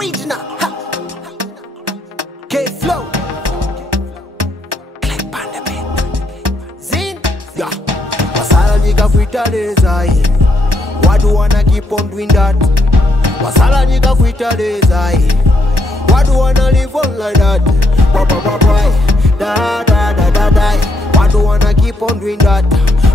Original. Kay Flow. Click on the beat. Zin. Yeah. Wasala nigga kuitaleza eh. Why do wanna keep on doing that? Wasala nigga kuitaleza eh. Why do wanna live on like that? Ba ba ba boy. Da da da da da. Why do wanna keep on doing that?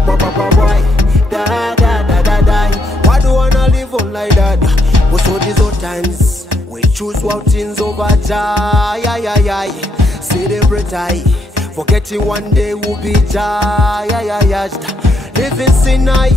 Ba ba ba boy. Da da da da da. Why do wanna live on like that? We saw these old times. Choose what things over die. Yeah, yeah, yeah. Celebrate I. Forgetting one day will be die. Yeah, yeah, yeah. Living sin I.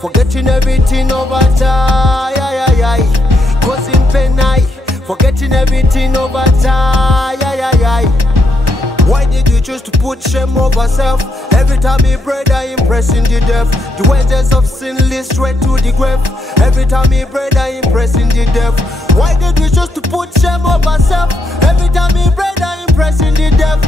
Forgetting everything over die. Yeah, yeah, yeah. Causing pain I. Forgetting everything over time. Yeah, yeah, yeah. Why did you choose to put shame over self? Every time he prayed, I impressing the deaf. The wages of sin lead straight to the grave. Every time he prayed, I impressing the deaf. Why did you choose to put shame over self? Every time he prayed, I impressing the deaf.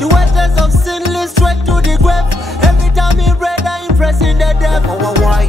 The wages of sin lead straight to the grave. Every time he prayed, I impressing the deaf. Why, why,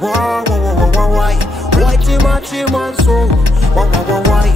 why, why, why, why, why? Why, Timothy, man, so? Why, why, why, why?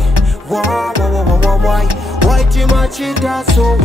Why, why, why, why, why, why? Why, Timothy, that's so?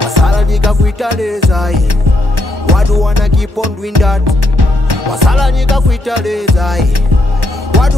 Wasala nigga kuitaleza eh. Why do wanna keep on doing that? Wasala nigga kuitaleza eh.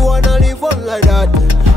Wanna live on like that?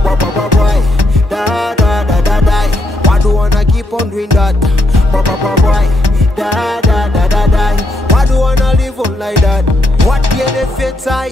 Why, why, why, why? Da da da da da. Why do wanna keep on doing that? Why, why, why, why? Da da da da da. Why do wanna live on like that? What benefits I?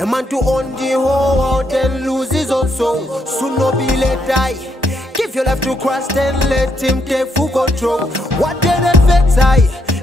A man to own the whole world and lose his own soul. Soon no be let die. Give your life to Christ and let Him take full control. What benefits I?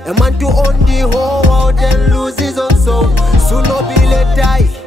A man to own the whole world and lose his own soul. Soon no be let die.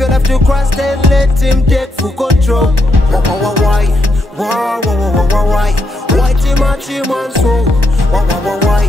Your life to Christ and let Him take full control. Why, why, why, why, why, why, why, why, why, Timothy man so? Why, why, why,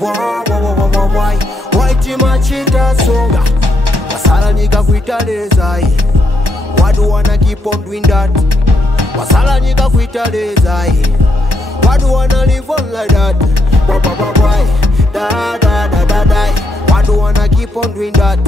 why, why, why, why, why, why, why, Timothy that so? Wasala nigga kuitaleza eh. Why do wanna keep on doing that? Wasala nigga kuitaleza eh. Why do wanna live on like that? Why, why, why, why? Da da da da da. Why do wanna keep on doing that?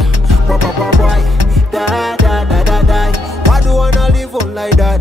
Why, why, why, why? Da da da. Why do wanna live on like that?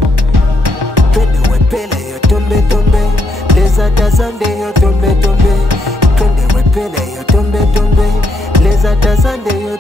Tombe tombe Leza tazande yo tombe tombe Twende wepele yo tazande yo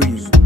freeze.